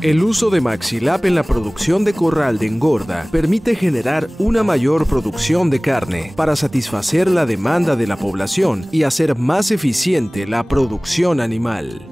El uso de Maxilab en la producción de corral de engorda permite generar una mayor producción de carne para satisfacer la demanda de la población y hacer más eficiente la producción animal.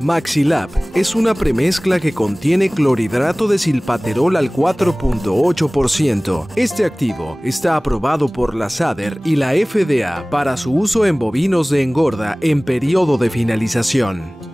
Maxilab es una premezcla que contiene clorhidrato de silpaterol al 4.8%. Este activo está aprobado por la SADER y la FDA para su uso en bovinos de engorda en periodo de finalización.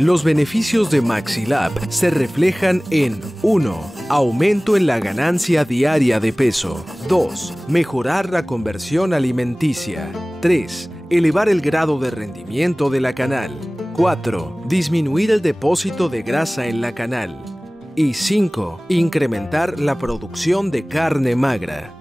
Los beneficios de Maxilab se reflejan en 1. Aumento en la ganancia diaria de peso. 2. Mejorar la conversión alimenticia. 3. Elevar el grado de rendimiento de la canal. 4. Disminuir el depósito de grasa en la canal. Y 5. Incrementar la producción de carne magra.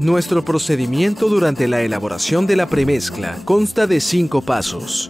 Nuestro procedimiento durante la elaboración de la premezcla consta de 5 pasos.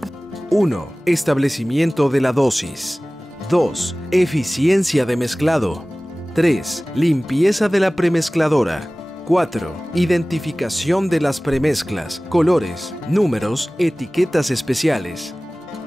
1. Establecimiento de la dosis. 2. Eficiencia de mezclado. 3. Limpieza de la premezcladora. 4. Identificación de las premezclas, colores, números, etiquetas especiales.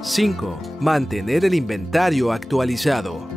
5. Mantener el inventario actualizado.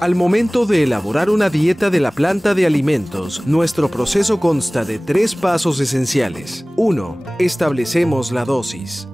Al momento de elaborar una dieta de la planta de alimentos, nuestro proceso consta de tres pasos esenciales. 1. Establecemos la dosis.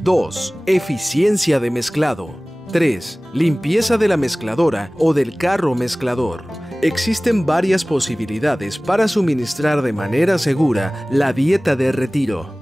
2. Eficiencia de mezclado. 3. Limpieza de la mezcladora o del carro mezclador. Existen varias posibilidades para suministrar de manera segura la dieta de retiro.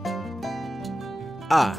A.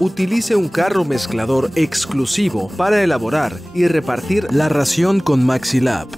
Utilice un carro mezclador exclusivo para elaborar y repartir la ración con Maxilab.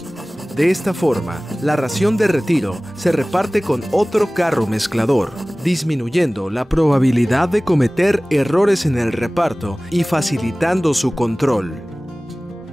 De esta forma, la ración de retiro se reparte con otro carro mezclador, disminuyendo la probabilidad de cometer errores en el reparto y facilitando su control.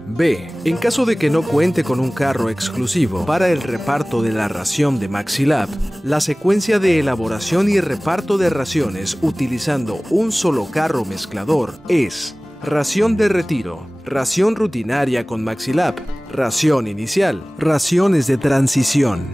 B. En caso de que no cuente con un carro exclusivo para el reparto de la ración de Maxilab, la secuencia de elaboración y reparto de raciones utilizando un solo carro mezclador es ración de retiro, ración rutinaria con Maxilab, ración inicial, raciones de transición.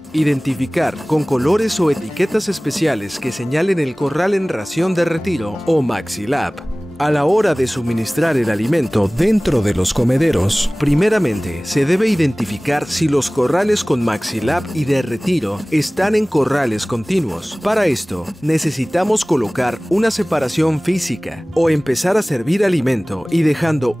Identificar con colores o etiquetas especiales que señalen el corral en ración de retiro o Maxilab. A la hora de suministrar el alimento dentro de los comederos, primeramente se debe identificar si los corrales con Maxilab y de retiro están en corrales continuos. Para esto, necesitamos colocar una separación física o empezar a servir alimento y dejando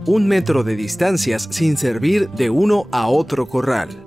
un metro de distancias sin servir de uno a otro corral.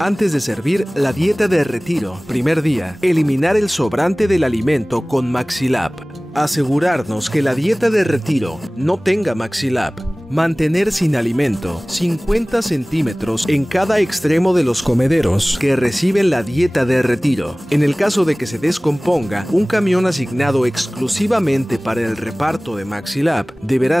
Antes de servir la dieta de retiro, primer día, eliminar el sobrante del alimento con Maxilab. Asegurarnos que la dieta de retiro no tenga Maxilab. Mantener sin alimento 50 centímetros en cada extremo de los comederos que reciben la dieta de retiro. En el caso de que se descomponga, un camión asignado exclusivamente para el reparto de Maxilab deberá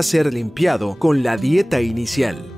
ser limpiado con la dieta inicial.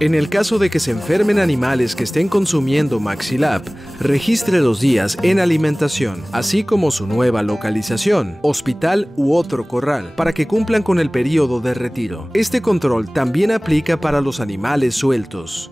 En el caso de que se enfermen animales que estén consumiendo Maxilab, registre los días en alimentación, así como su nueva localización, hospital u otro corral, para que cumplan con el periodo de retiro. Este control también aplica para los animales sueltos.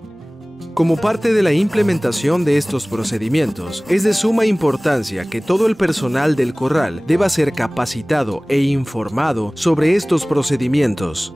Como parte de la implementación de estos procedimientos, es de suma importancia que todo el personal del corral deba ser capacitado e informado sobre estos procedimientos.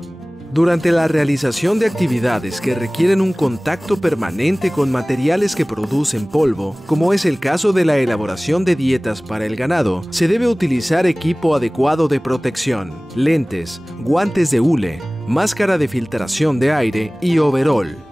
Durante la realización de actividades que requieren un contacto permanente con materiales que producen polvo, como es el caso de la elaboración de dietas para el ganado, se debe utilizar equipo adecuado de protección, lentes, guantes de hule, máscara de filtración de aire y overall.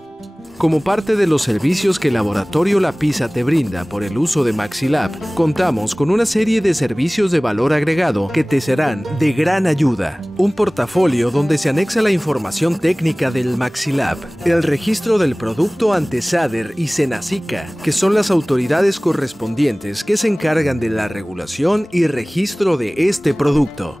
Como parte de los servicios que Laboratorio La Pisa te brinda por el uso de Maxilab, contamos con una serie de servicios de valor agregado que te serán de gran ayuda. Un portafolio donde se anexa la información técnica del Maxilab, el registro del producto ante SADER y Senacica, que son las autoridades correspondientes que se encargan de la regulación y registro de este producto.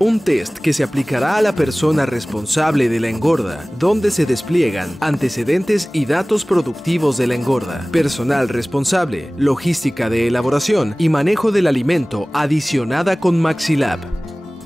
Un test que se aplicará a la persona responsable de la engorda, donde se despliegan antecedentes y datos productivos de la engorda, personal responsable, logística de elaboración y manejo del alimento adicionada con Maxilab.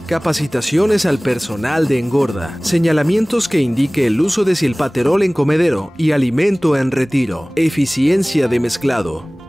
Capacitaciones al personal de engorda, señalamientos que indique el uso de silpaterol en comedero y alimento en retiro, eficiencia de mezclado,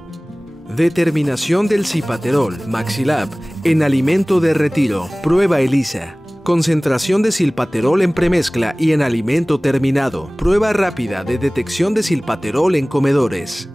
Determinación del cipaterol, Maxilab, en alimento de retiro, prueba ELISA. Concentración de silpaterol en premezcla y en alimento terminado. Prueba rápida de detección de silpaterol en comedores.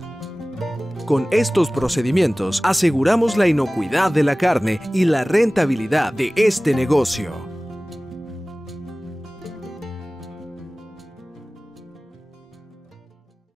Con estos procedimientos aseguramos la inocuidad de la carne y la rentabilidad de este negocio.